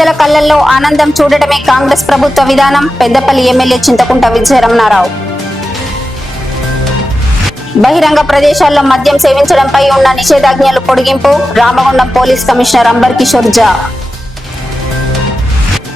పేదల కళ్ళల్లో ఆనందం చూడటమే కాంగ్రెస్ ప్రభుత్వ విధానం. పెద్దపల్లి ఎమ్మెల్యే చింతకుంట విజయరమణారావు. బహిరంగ ప్రదేశాల్లో మద్యం సేవించడంపై ఉన్న నిషేధాజ్ఞలు పొడిగింపు. Ramagundam police commissioner Amber Kishore Jha.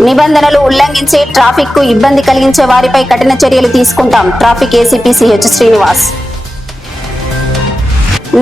నిబంధనలు ఉల్లంఘించి ట్రాఫిక్కు ఇబ్బంది కలిగించే వారిపై కఠిన చర్యలు తీసుకుంటాం. Traffic ACP CH Srinivas.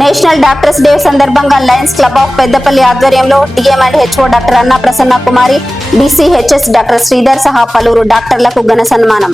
National doctors day సందర్భంగా లయన్స్ క్లబ్ ఆఫ్ పెద్దపల్లి ఆధ్వర్యంలో DM and HO doctor Anna Prasanna Kumari DCHS doctor Sridhar సహా పలువురు డాక్టర్లకు ఘన సన్మానం.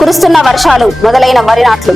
కురుస్తున్న వర్షాలు మొదలైన వరి నాట్లు.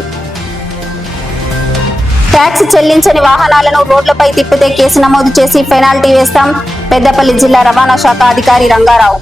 ట్యాక్స్ చెల్లించని వాహనాలను రోడ్లపై తిప్పితే కేసు నమోదు చేసి పెనాల్టీ వేస్తాం పెద్దపల్లి జిల్లా రవాణా శాఖ అధికారి రంగారావు.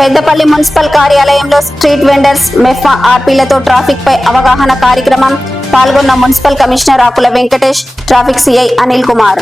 పెద్దపల్లి మున్సిపల్ కార్యాలయంలో స్ట్రీట్ వెండర్స్ మెఫా ఆర్పీలతో ట్రాఫిక్ పై అవగాహన కార్యక్రమం పాల్గొన్న municipal commissioner Akula Venkatesh traffic CI Anil Kumar.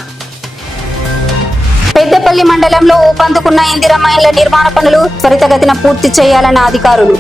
Peddapalli మండలంలో ఊపందుకున్న ఇందిరమ్మ నిర్మాణ పనులు త్వరితగతిన పూర్తి చేయాలన్న అధికారులు.